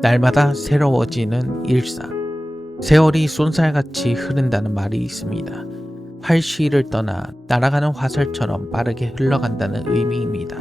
날마다 새로워지는 일상. 세월이 쏜살같이 흐른다는 말이 있습니다. 활시를 떠나 날아가는 화살처럼 빠르게 흘러간다는 의미입니다.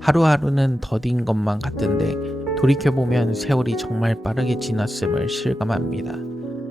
하루하루는 더딘 것만 같은데 돌이켜보면 세월이 정말 빠르게 지났음을 실감합니다.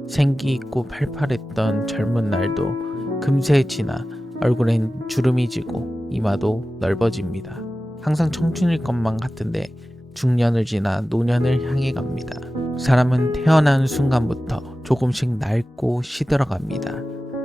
생기 있고 팔팔했던 젊은 날도 금세 지나 얼굴엔 주름이 지고 이마도 넓어집니다. 항상 청춘일 것만 같은데 중년을 지나 노년을 향해 갑니다. 사람은 태어난 순간부터 조금씩 낡고 시들어갑니다.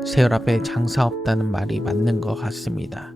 세월 앞에 장사 없다는 말이 맞는 것 같습니다.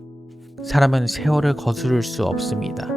사람은 세월을 거스를 수 없습니다.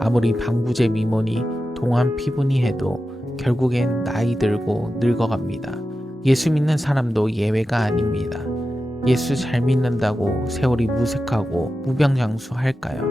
아무리 방부제 미모니 동안 피부니 해도 결국엔 나이 들고 늙어갑니다. 예수 믿는 사람도 예외가 아닙니다. 예수 잘 믿는다고 세월이 무색하고 무병장수할까요?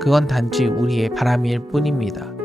그건 단지 우리의 바람일 뿐입니다.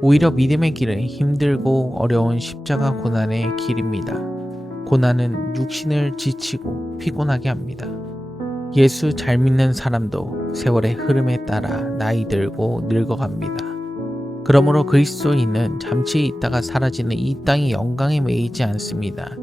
오히려 믿음의 길은 힘들고 어려운 십자가 고난의 길입니다. 고난은 육신을 지치고 피곤하게 합니다. 예수 잘 믿는 사람도 세월의 흐름에 따라 나이 들고 늙어갑니다. 그러므로 그리스도인은 잠시 있다가 사라지는 이 땅의 영광에 매이지 않습니다.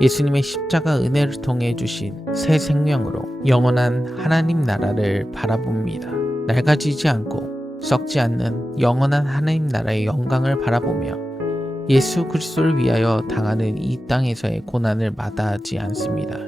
예수님의 십자가 은혜를 통해 주신 새 생명으로 영원한 하나님 나라를 바라봅니다. 낡아지지 않고 썩지 않는 영원한 하나님 나라의 영광을 바라보며 예수 그리스도를 위하여 당하는 이 땅에서의 고난을 마다하지 않습니다.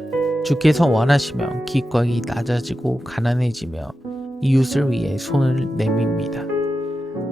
주께서 원하시면 기꺼이 낮아지고 가난해지며 이웃을 위해 손을 내밉니다.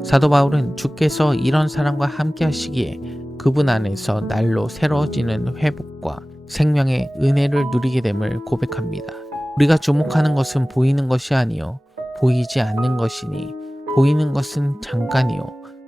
사도 바울은 주께서 이런 사람과 함께 하시기에 그분 안에서 날로 새로워지는 회복과 생명의 은혜를 누리게 됨을 고백합니다. 우리가 주목하는 것은 보이는 것이 아니요 보이지 않는 것이니 보이는 것은 잠깐이요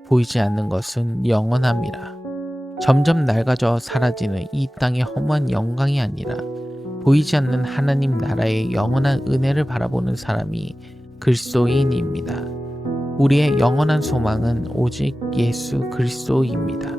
보이지 않는 것은 영원함이라. 점점 낡아져 사라지는 이 땅의 험한 영광이 아니라 보이지 않는 하나님 나라의 영원한 은혜를 바라보는 사람이 그리스도인입니다. 우리의 영원한 소망은 오직 예수 그리스도입니다.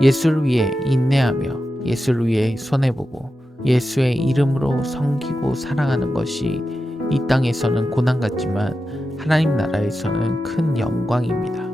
예수를 위해 인내하며 예수를 위해 손해보고 예수의 이름으로 섬기고 사랑하는 것이 이 땅에서는 고난 같지만 하나님 나라에서는 큰 영광입니다.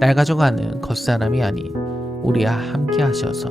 낡아져가는 겉사람이 아닌 우리와 함께 하셔서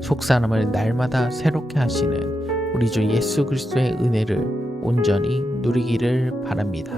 속사람을 날마다 새롭게 하시는 우리 주 예수 그리스도의 은혜를 온전히 누리기를 바랍니다.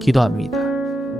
기도합니다.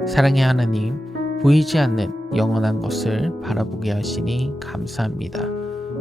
사랑의 하나님, 보이지 않는 영원한 것을 바라보게 하시니 감사합니다.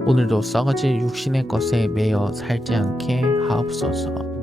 오늘도 썩어질 육신의 것에 매여 살지 않게 하옵소서.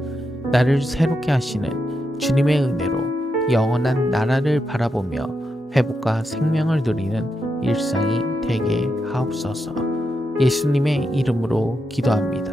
나를 새롭게 하시는 주님의 은혜로 영원한 나라를 바라보며 회복과 생명을 누리는 일상이 되게 하옵소서. 예수님의 이름으로 기도합니다.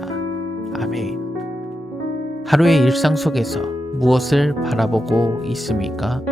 아멘. 하루의 일상 속에서 무엇을 바라보고 있습니까?